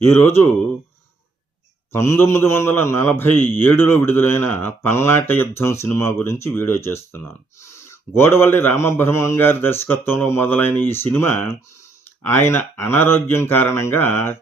ఈరోజు పంతొమ్మిది వందల నలభై ఏడులో విడుదలైన పల్నాట యుద్ధం సినిమా గురించి వీడియో చేస్తున్నాను. గోడవల్లి రామబ్రహ్మం గారి దర్శకత్వంలో మొదలైన ఈ సినిమా ఆయన అనారోగ్యం కారణంగా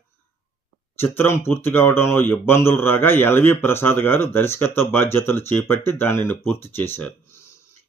చిత్రం పూర్తి కావడంలో ఇబ్బందులు రాగా ఎల్వి ప్రసాద్ గారు దర్శకత్వ బాధ్యతలు చేపట్టి దానిని పూర్తి చేశారు.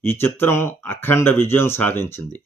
ఈ చిత్రం అఖండ విజయం సాధించింది.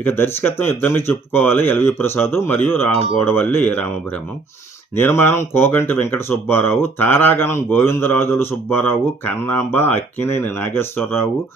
ఇక దర్శకత్వం ఇద్దరిని చెప్పుకోవాలి. ఎల్వి ప్రసాద్ మరియు రామ గోడవల్లి రామబ్రహ్మం. నిర్మాణం కోగంటి వెంకట సుబ్బారావు తారాగణం గోవిందరాజులు సుబ్బారావు కన్నాంబ అక్కినేని నాగేశ్వరరావు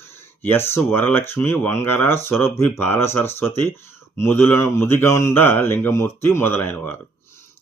ఎస్ వరలక్ష్మి వంగర సురభి బాలసరస్వతి ముదుల ముదిగొండ లింగమూర్తి మొదలైనవారు.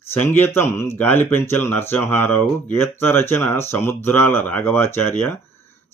సంగీతం గాలిపెంచెల నరసింహారావు గీత రచన సముద్రాల రాఘవాచార్య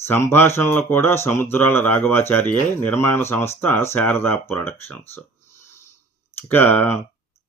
సంభాషణలు కూడా సముద్రాల రాఘవాచార్యే నిర్మాణ సంస్థ శారదా ప్రొడక్షన్స్. ఇక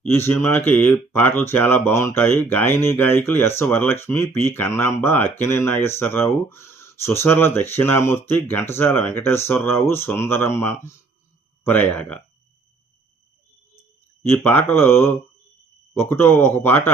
ఈ సినిమాకి పాటలు చాలా బాగుంటాయి. గాయని గాయకులు ఎస్ వరలక్ష్మి పి కన్నాంబ అక్కినే నాగేశ్వరరావు సుసర్ల దక్షిణామూర్తి ఘంటసాల వెంకటేశ్వరరావు సుందరమ్మ ప్రయాగ. ఈ పాటలో ఒకటో ఒక పాట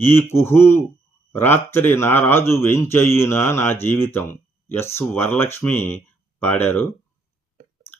ఈ కుహు రాత్రి నా రాజు వెంచయ్యున నా జీవితం? ఎస్ వరలక్ష్మి పాడారు.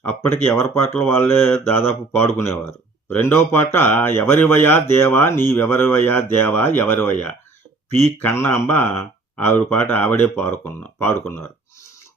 అప్పటికి ఎవరి పాటలు వాళ్ళే దాదాపు పాడుకునేవారు. రెండవ పాట ఎవరివయ్యా దేవా నీవెవరివయ్యా దేవా ఎవరివయ్యా? పి. కన్నాంబ ఆవిడ పాట ఆవిడే పాడుకున్న పాడుకున్నారు.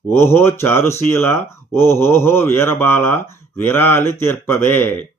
ఓహో చారుశీల ఓహోహో వీరబాల విరాలి తీర్పవే.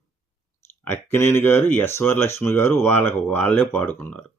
అక్కినేని గారు ఎస్వరలక్ష్మి గారు వాళ్ళకు వాళ్ళే పాడుకున్నారు.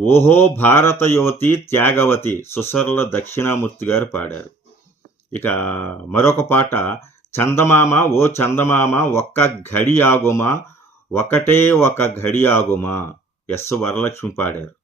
ఓహో భారత యువతి త్యాగవతి సుసర్ల దక్షిణామూర్తి గారు పాడారు. ఇక మరొక పాట చందమామ ఓ చందమామ ఒక్క ఘడి ఆగుమా ఒకటే ఒక ఘడి ఆగుమా ఎస్ వరలక్ష్మి పాడారు.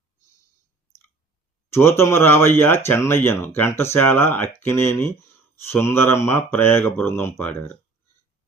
చూతము రావయ్య చెన్నయ్యను ఘంటసాల అక్కినేని సుందరమ్మ ప్రయోగ బృందం పాడారు.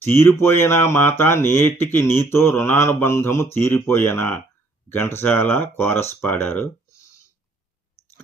తీరిపోయినా మాత నేటికి నీతో రుణానుబంధము తీరిపోయేనా ఘంటసాల కోరస్ పాడారు.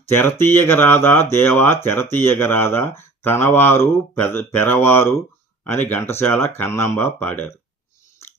తెరతీయగరాదా దేవా తెరతీయగరాదా తనవారు పెద పెరవారు అని ఘంటసాల కన్నంబ పాడారు.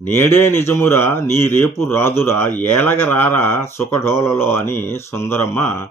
నేడే నిజమురా నీ రేపు రాదురా ఏలగరారా సుఖఢోలలో అని సుందరమ్మ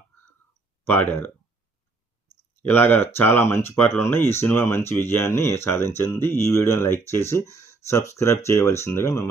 పాడారు. ఇలాగ చాలా మంచి పాటలు ఉన్నాయి ఈ సినిమా మంచి విజయాన్ని సాధించింది. ఈ వీడియోని లైక్ చేసి సబ్స్క్రైబ్ చేయవలసిందిగా మిమ్మల్ని